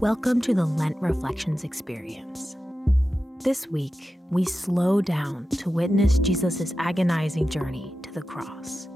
Welcome to the Lent Reflections experience. This week, we slow down to witness Jesus' agonizing journey to the cross.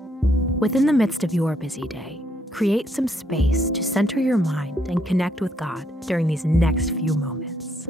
Within the midst of your busy day, create some space to center your mind and connect with God during these next few moments.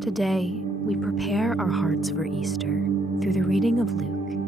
Today, we prepare our hearts for Easter through the reading of Luke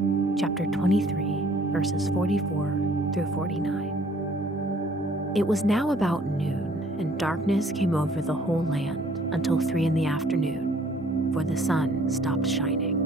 chapter 23, verses 44 through 49. It was now about noon, and darkness came over the whole land until three in the afternoon, for the sun stopped shining.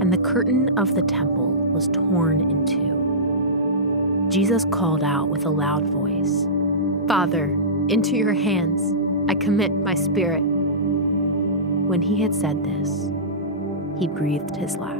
And the curtain of the temple was torn in two. Jesus called out with a loud voice Father, into your hands I commit my spirit. When he had said this, he breathed his last.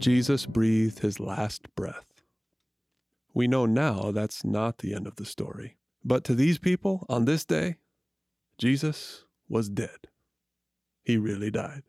Jesus breathed his last breath. We know now that's not the end of the story. But to these people, on this day, Jesus was dead. He really died.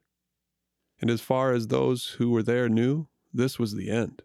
And as far as those who were there knew, this was the end.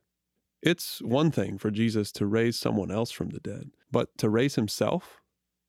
It's one thing for Jesus to raise someone else from the dead, but to raise himself?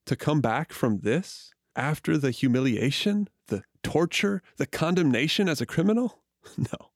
To come back from this after the humiliation, the torture, the condemnation as a criminal? No.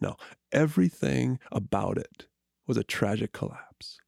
No, everything about it was a tragic collapse.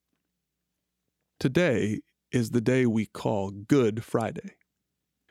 Today is the day we call Good Friday.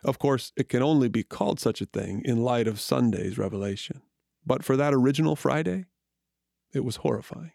Of course, it can only be called such a thing in light of Sunday's revelation. But for that original Friday, it was horrifying.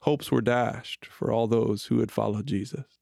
Hopes were dashed for all those who had followed Jesus.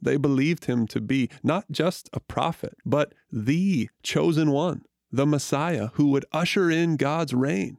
They believed him to be not just a prophet, but the chosen one, the Messiah who would usher in God's reign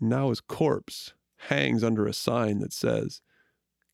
now his corpse hangs under a sign that says,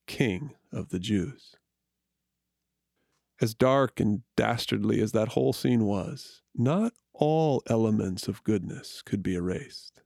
King of the Jews. As dark and dastardly as that whole scene was, not all elements of goodness could be erased.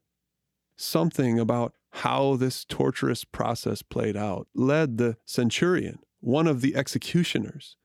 Something about how this torturous process played out led the centurion, one of the executioners,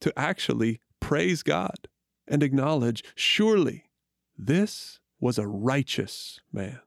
to actually praise God and acknowledge surely this was a righteous man.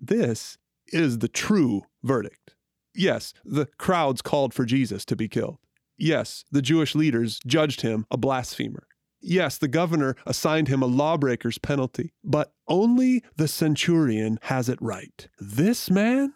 This is the true verdict. Yes, the crowds called for Jesus to be killed. Yes, the Jewish leaders judged him a blasphemer. Yes, the governor assigned him a lawbreaker's penalty. But only the centurion has it right. This man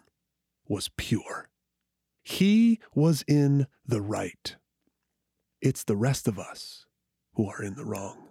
was pure. He was in the right. It's the rest of us who are in the wrong.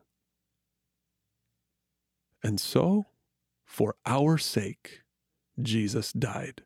And so, for our sake, Jesus died,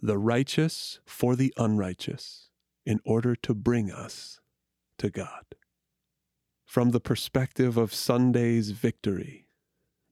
the righteous for the unrighteous, in order to bring us to God. From the perspective of Sunday's victory,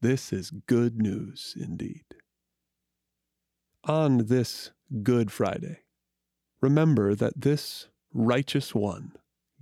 this is good news indeed. On this Good Friday, remember that this righteous one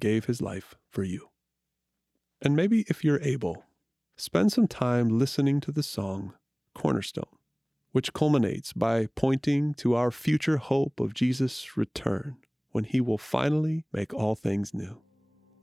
gave his life for you. And maybe if you're able, spend some time listening to the song Cornerstone which culminates by pointing to our future hope of Jesus' return when he will finally make all things new.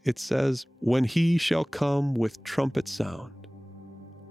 It says, When he shall come with trumpet sound,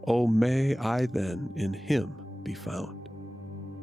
oh, may I then in him be found,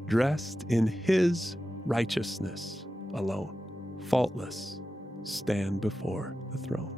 dressed in his righteousness alone, faultless, stand before the throne.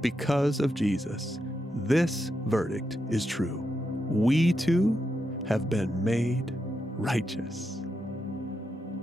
Because of Jesus, this verdict is true. We too have been made righteous.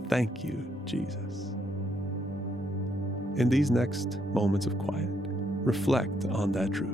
Thank you, Jesus. In these next moments of quiet, reflect on that truth.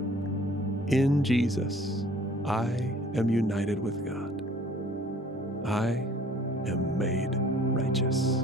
In Jesus, I am united with God. I am made righteous.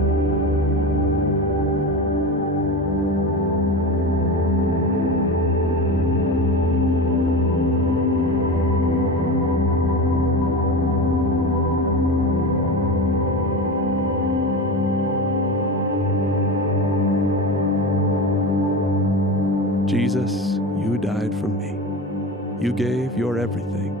From me. You gave your everything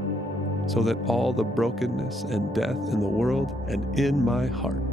so that all the brokenness and death in the world and in my heart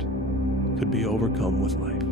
could be overcome with life.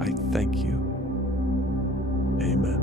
I thank you. Amen.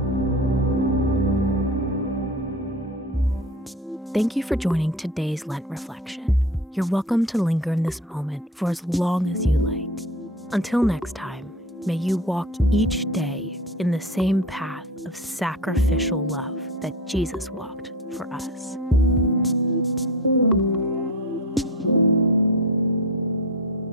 Thank you for joining today's Lent reflection. You're welcome to linger in this moment for as long as you like. Until next time, may you walk each day in the same path of sacrificial love that Jesus walked for us.